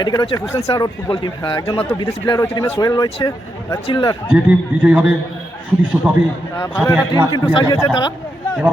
এদিকে রয়েছে Hussain Shah road football team একজন মাত্র বিদেশি প্লেয়ার রয়েছে টিমে সোহেল রয়েছে চিল্লার। যে টিম বিজয়ী হবে সুদৃশ্য ট্রফি ভালো একটা টিম কিন্তু সাজিয়েছে তারা।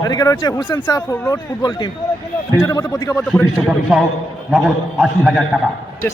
এদিকে রয়েছে Hussain Shah road football team নিজেদের মতো প্রতিজ্ঞাবদ্ধ করে নগদ আশি হাজার টাকা।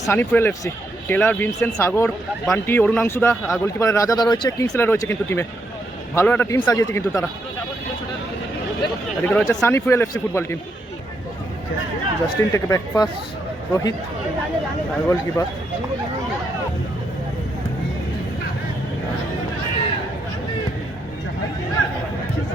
Sunny Fuel FC Taylor Vincent Sagar Bunty অরুণাংশুদা গোলকিপারের রাজাদা রয়েছে কিংসেলার রয়েছে কিন্তু টিমে ভালো একটা টিম সাজিয়েছে কিন্তু তারা। এদিকে রয়েছে Sunny Fuel FC football team Justin take breakfast Rohit goalkeeper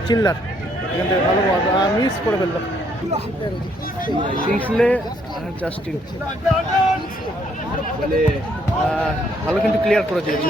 Chillar এখান থেকে ভালো মিস করে ফেলল কিংসলে আর আহ, ভালো কিন্তু ক্লিয়ার করে দিয়েছে।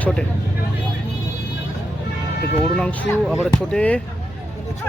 ছোটে। থেকে অরুণাংশু, আবার ছোটে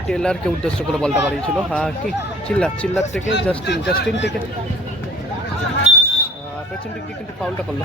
টেলারকে উদ্দেশ্য করে বলটা বাড়িয়েছিল। হ্যাঁ কি? চিল্লার চিল্লার থেকে, জাস্টিন জাস্টিন থেকে। পেছন দিক দিয়ে কিন্তু ফাউলটা করল।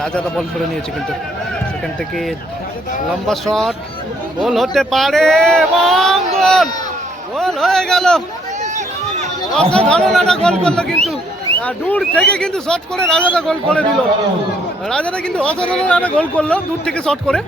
রাজাদা বল ধরে নিয়েছে কিন্তু। সেখান থেকে লম্বা শট। গোল হতে পারে অসাধারণ একটা গোল করল কিন্তু। দূর থেকে কিন্তু শট করে রাজাদা গোল করে দিল। রাজাদা কিন্তু অসাধারণ একটা গোল করল, দূর থেকে শট করে।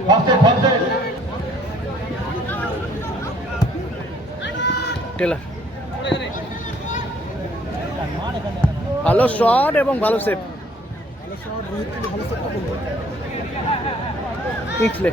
ভালো শট এবং ভালো সেভ কিংসলে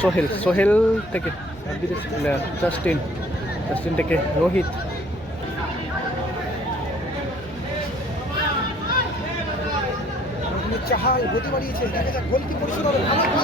সোহেল সোহেল থেকে জাস্টিন জাস্টিন থেকে রোহিত।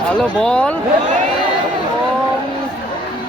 ভালো বল।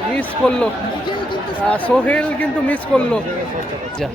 মিস করল। সোহেল কিন্তু মিস করল। যা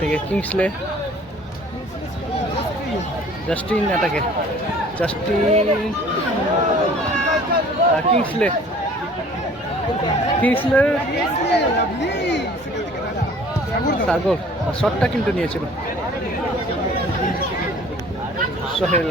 থেকে কিংসলে। জাস্টিন এটাকে। Justin Kingsley. কিংসলে সাগর শটটা কিন্তু নিয়েছিল। সোহেল।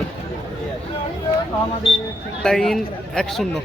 লাইন এক শূন্য।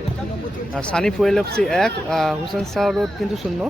সানি ফুয়েল এফসি এক হুসেন শাহ রোড কিন্তু শূন্য।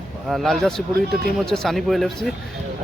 লাল জার্সি পরিহিত টিম হচ্ছে সানি ফুয়েল এফসি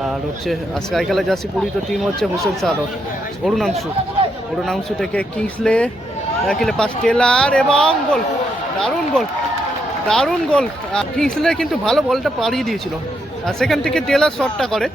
আর হচ্ছে স্কাই কালার জার্সি পরিহিত টিম হচ্ছে হুসেন শাহ রোড অরুণাংশু। অরুণাংশু থেকে কিংসলে কিলে পাস টেলার এবং গোল। দারুণ গোল। দারুণ গোল। কিংসলে কিন্তু ভালো বলটা পাড়িয়ে দিয়েছিল। আর সেখান থেকে টেলার শটটা করে।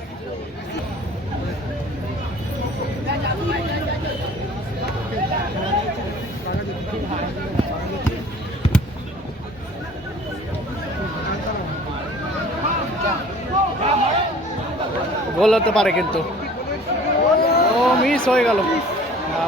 গোল হতে পারে কিন্তু। ও মিস হয়ে গেল।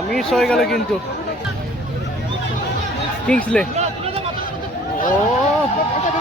মিস হয়ে গেল কিন্তু। কিংসলে ও,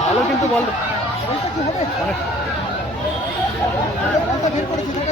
ভালো কিন্তু বল।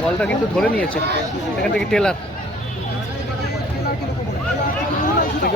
বলটা কিন্তু ধরে নিয়েছে। এখান থেকে টেলার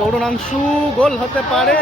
অরুণাংশু গোল হতে পারে।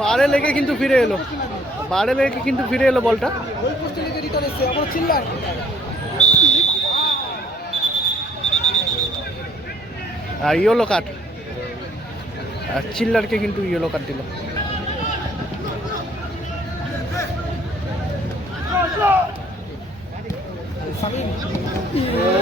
পারে লেগে কিন্তু ফিরে এলো। পারে লেগে কিন্তু ফিরে এলো বলটা। আর ইয়েলো কার্ড। আর চিল্লারকে কিন্তু ইয়েলো কার্ড দিল।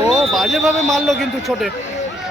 ও, বাজেভাবে মারলো কিন্তু ছোটে।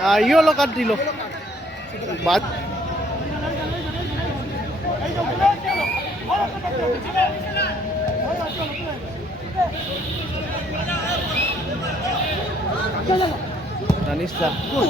আর ইয়েলো কার্ড দিল।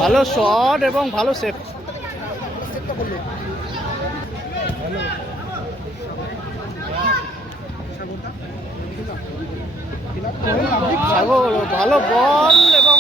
ভালো শট এবং ভালো করল ভালো বল এবং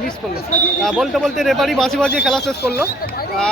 মিস করল। বলতে বলতে রেপারি বাসি বাজিয়ে খেলা শেষ করল।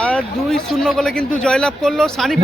আর দুই শূন্য গোলে কিন্তু জয়লাভ করল সানি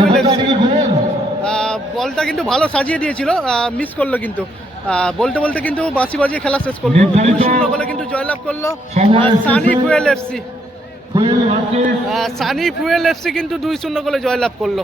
বলটা কিন্তু ভালো সাজিয়ে দিয়েছিল। মিস করল কিন্তু। বলতে বলতে কিন্তু বাজি বাজিয়ে খেলা শেষ করল। শূন্য গোলে কিন্তু জয়লাভ করল। Sunny Fuel FC Sunny Fuel FC কিন্তু দুই শূন্য গোলে জয়লাভ করল।